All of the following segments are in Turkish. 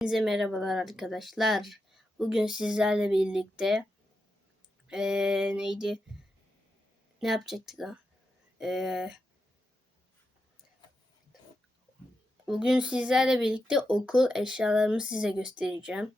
Hepinize merhabalar arkadaşlar. Bugün sizlerle birlikte eee, neydi? Ne yapacaktık ha? Eee, bugün sizlerle birlikte okul eşyalarımı size göstereceğim.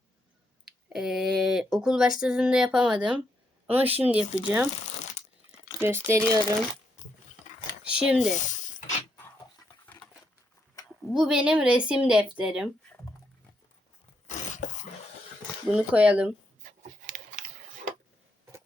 Eee, okul başladığında yapamadım. Ama şimdi yapacağım. Gösteriyorum. Şimdi. Bu benim resim defterim. Bunu koyalım.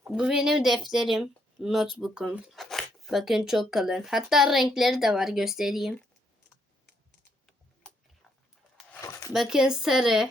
Bu benim defterim. Notebook'um. Bakın çok kalın. Hatta renkleri de var göstereyim. Bakın sarı.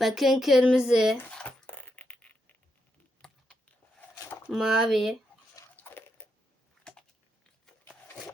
Bakın kırmızı. Mavi.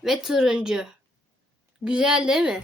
Ve turuncu. Güzel değil mi?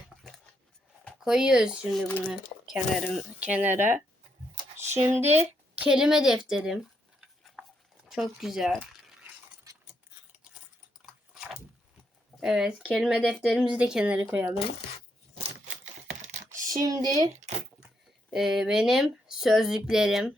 Koyuyoruz şimdi bunu kenarım, kenara. Şimdi kelime defterim. Çok güzel. Evet, kelime defterimizi de kenara koyalım. Şimdi e, benim sözlüklerim.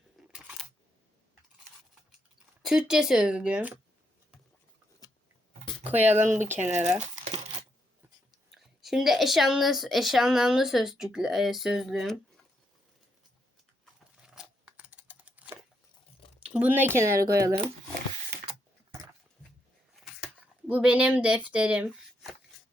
Türkçe sözlüğüm. Koyalım bir kenara. Şimdi eş anlamlı, eş sözcük, e, sözlüğüm. Bunu da kenara koyalım. Bu benim defterim.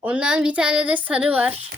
Ondan bir tane de sarı var.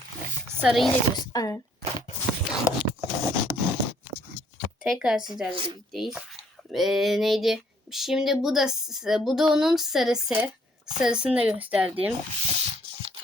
Sarıyı da göster. Tekrar sizlerle birlikteyiz. Ee, neydi? Şimdi bu da bu da onun sarısı. Sarısını da gösterdim.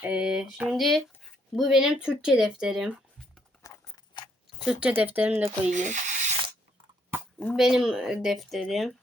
Ee, şimdi bu benim Türkçe defterim. Türkçe defterimi de koyayım. Bu benim defterim.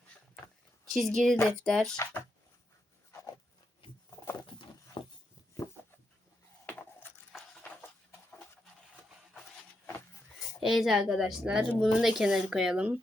Çizgili defter. Evet arkadaşlar bunu da kenara koyalım.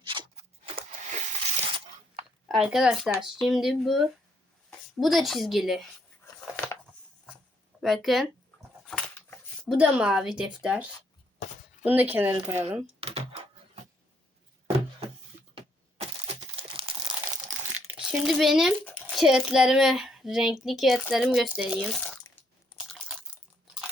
Arkadaşlar şimdi bu bu da çizgili. Bakın. Bu da mavi defter. Bunu da kenara koyalım. Şimdi benim kağıtlarımı, renkli kağıtlarımı göstereyim.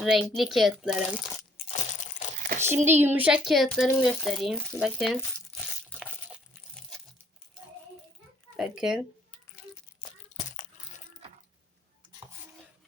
Renkli kağıtlarım. Şimdi yumuşak kağıtlarımı göstereyim. Bakın. Bakın.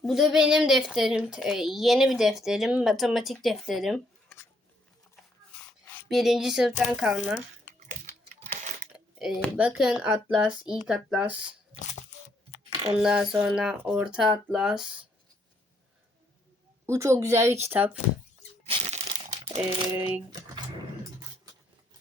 Bu da benim defterim. e, Yeni bir defterim. Matematik defterim. Birinci sınıftan kalma. E, bakın Atlas, ilk Atlas. Ondan sonra Orta Atlas. Bu çok güzel bir kitap. E,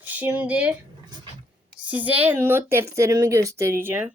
şimdi size not defterimi göstereceğim.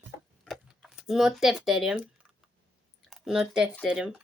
Not defterim not defterim.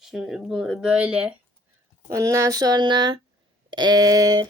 Şimdi bu böyle. Ondan sonra ee,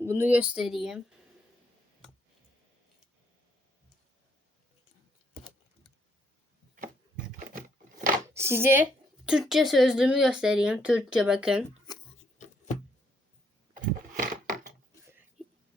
bunu göstereyim. Size Türkçe sözlüğümü göstereyim. Türkçe bakın.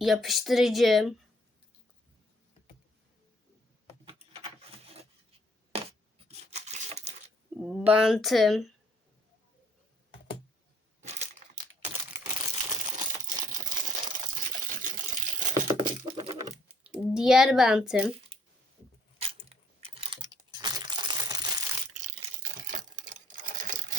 Yapıştırıcı. Bantım. Diğer bantım.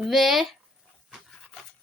Ve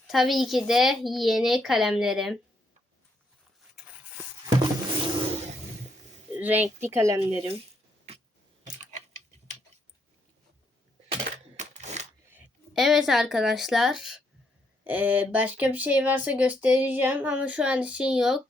tabii ki de yeni kalemlerim renkli kalemlerim. Evet arkadaşlar. Ee, başka bir şey varsa göstereceğim ama şu an için yok.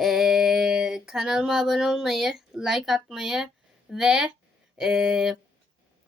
Ee, kanalıma abone olmayı, like atmayı ve e,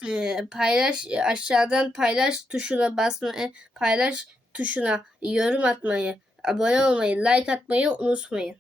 e, paylaş aşağıdan paylaş tuşuna basmayı, paylaş tuşuna yorum atmayı, abone olmayı, like atmayı unutmayın.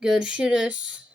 Görüşürüz.